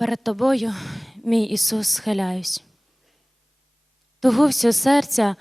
Перед тобою, мій Ісус, схиляюсь. Тугу всю серця,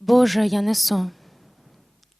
Боже, я несу.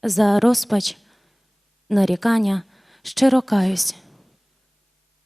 За розпач, нарікання щиро каюсь.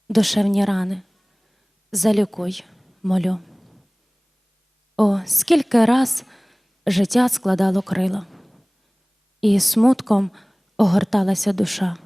Душевні рани, залікуй, молю. О, скільки раз життя складало крила, і смутком огорталася душа,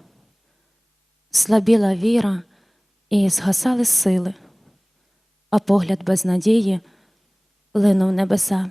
слабіла віра і згасали сили, а погляд без надії линув небеса.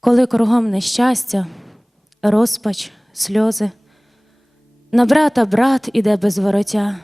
Коли кругом нещастя, розпач, сльози, на брата брат іде без вороття,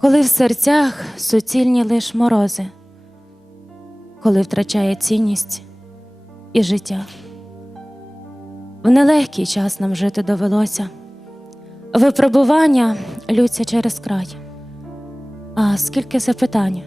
коли в серцях суцільні лиш морози, коли втрачає цінність і життя. В нелегкий час нам жити довелося. Випробування лються через край. А скільки запитань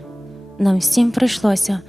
нам всім прийшлося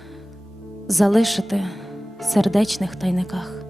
залишити в сердечних тайниках.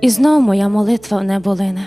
І знов моя молитва в небо лине,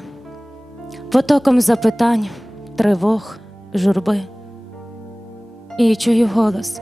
потоком запитань, тривог, журби. І чую голос: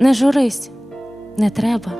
не журись, не треба.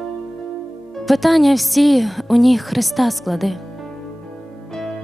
Питання всі у ніг Христа склади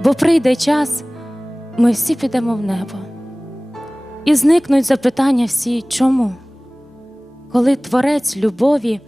бо прийде час, ми всі підемо в небо. І зникнуть запитання всі чому? Коли Творець любові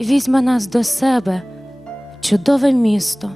візьме нас до себе в чудове місто,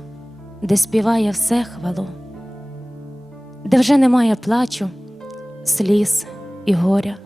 де співає все хвалу, де вже немає плачу, сліз і горя,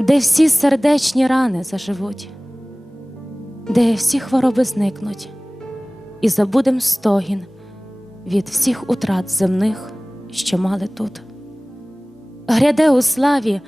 де всі сердечні рани заживуть, де всі хвороби зникнуть, і забудем стогін від всіх утрат земних, що мали тут. Гряде у славі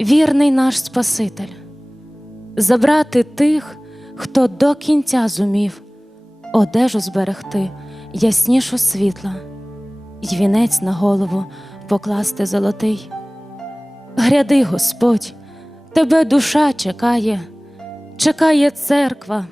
вірний наш Спаситель, забрати тих, хто до кінця зумів одежу зберегти яснішу світла, й вінець на голову покласти золотий. Гряди, Господь, тебе душа чекає, чекає церква,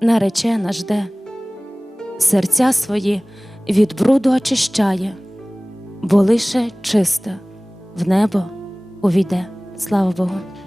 наречена жде, серця свої від бруду очищає, бо лише чисте в небо увійде. Слава Богу.